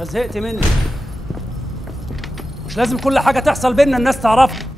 أنا زهقت منك مش لازم كل حاجة تحصل بينا الناس تعرفها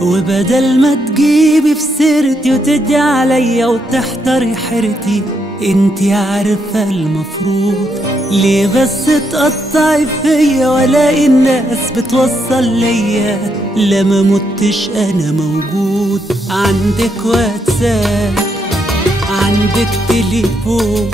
وبدل ما تجيبي في سيرتي وتدي عليا وتحتري حيرتي انتي عارفة المفروض ليه بس تقطعي فيا والاقي الناس بتوصل ليا؟ لا ما متش أنا موجود عندك واتساب عندك تليفون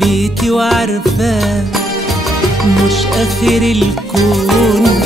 بيتي وعارفاه مش آخر الكون.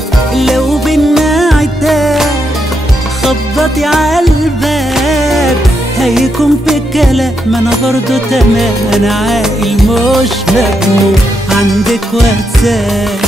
خبطي عالباب هيكون في كلام أنا برضو تمام. أنا عاقل مش مجنون عندك واتساب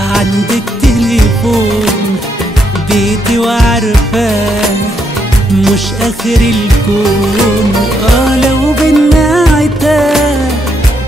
عندك تليفون بيتي وعارفاه مش آخر الكون. آه لو بينا عتاب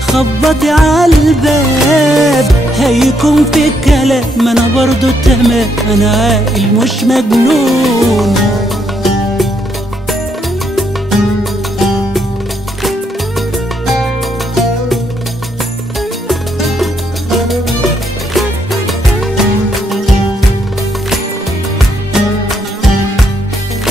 خبطي عالباب هيكون في كلام أنا برضو تمام أنا عاقل مش مجنون.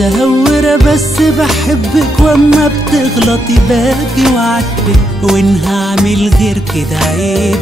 متهورة بس بحبك واما بتغلطي. باجي وعاتبك وإن هعمل غير كده عيب.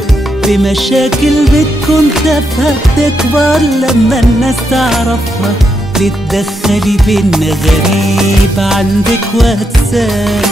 بمشاكل بتكون تافهة بتكبر لما الناس تعرفها. تتدخلي بينا غريب عندك واتساب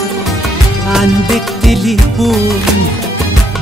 عندك تليفون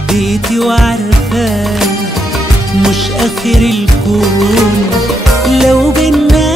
بيتي وعارفاه مش آخر الكون. لو بينا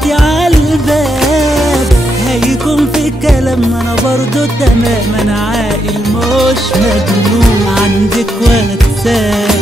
خبطي عالباب هيكون في كلام أنا برضو تمام. أنا عاقل مش مجنون. عندك واتساب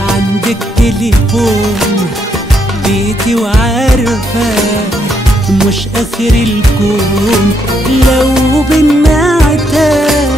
عندك تليفون. بيتي وعارفاه مش آخر الكون. لو عتاب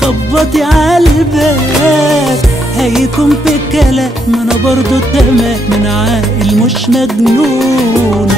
خبطي عالباب هيكون في كلام أنا برضو تمام. أنا عاقل مش مجنون.